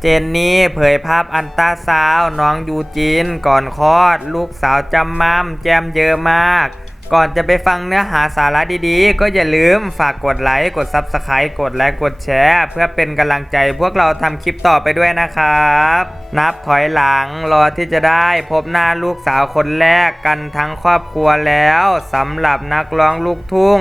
เจนนี่เผยภาพอันตาซาวน้องยูจินก่อนคลอด ลูกสาวจำมั่มแจมเยอะมาก ก่อนจะไปฟังเนื้อหาสาระดีๆ ก็อย่าลืมฝากกดไลค์กด Subscribe กดไลค์กดแชร์ เพื่อเป็นกำลังใจพวกเราทำคลิปต่อไปด้วยนะครับ นับถอยหลังรอที่จะได้พบหน้าลูกสาวคนแรกกันทั้งครอบครัวแล้วสำหรับนักร้องลูกทุ่ง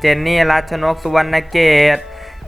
เจนนี่รัชนกสุวรรณเกต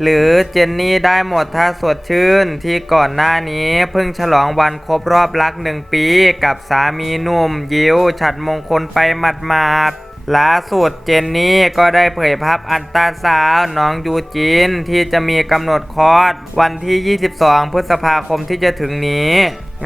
หรือเจนนี่ได้หมดถ้าสดชื่นที่ก่อนหน้านี้เพิ่งฉลองวันครบรอบรักหนึ่งปี กับสามีหนุ่มยิวฉัดมงคลไปหมาดๆ ล่าสุดเจนนี่ก็ได้เผยภาพอันตาซาวน้องยูจินที่จะมีกำหนดคลอดวันที่ 22 พฤษภาคมที่จะถึงนี้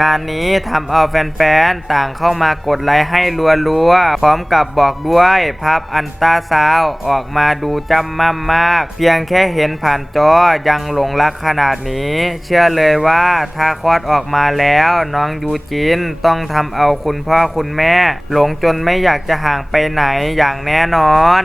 งานนี้ทำเอาแฟนๆ ต่างเข้ามากดไลค์ให้รัวๆ พร้อมกับบอกด้วยภาพอันตาซาวออกมาดูจำม่ำมาก เพียงแค่เห็นผ่านจอยังหลงรักขนาดนี้ เชื่อเลยว่าถ้าคลอดออกมาแล้วน้องยูจินต้องทำเอาคุณพ่อคุณแม่ หลงจนไม่อยากจะห่างไปไหนอย่างแน่นอน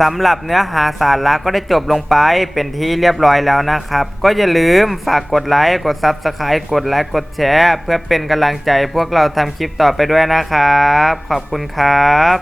สำหรับเนื้อหาสาระก็ได้จบลงไปเป็นที่เรียบร้อยแล้วนะครับ ก็อย่าลืมฝากกดไลค์กด Subscribe กดไลค์กดแชร์ เพื่อเป็นกำลังใจพวกเราทำคลิปต่อไปด้วยนะครับ ขอบคุณครับ